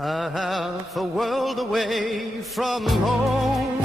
A half a world away from home.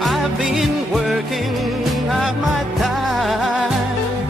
I've been working out my time.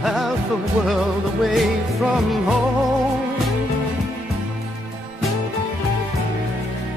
Half a world away from home.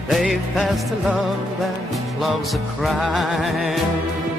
They've passed a love that love's a crime.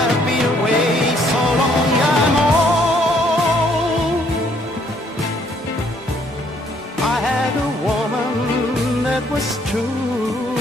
I've been away so long I'm old. I had a woman that was true.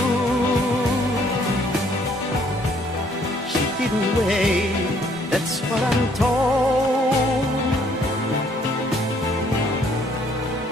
She didn't wait, that's what I'm told.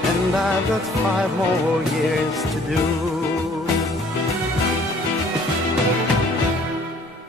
And I've got five more years to do.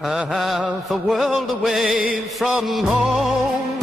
A half a world away from home.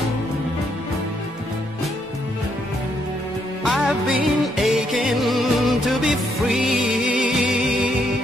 I've been aching to be free.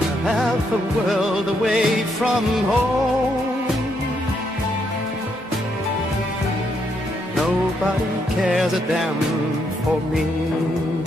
A half a world away from home. Nobody cares a damn for me.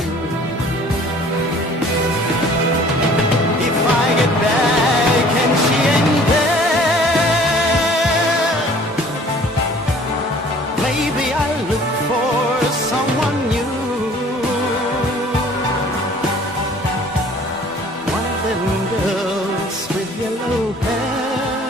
Girls with yellow hair,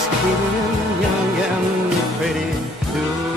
skinny and young and pretty too.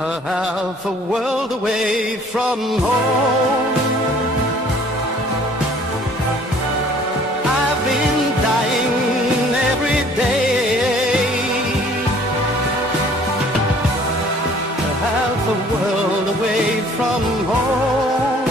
a half a world away from home. the world away from home.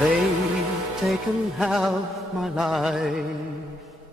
They've taken half my life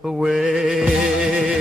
away.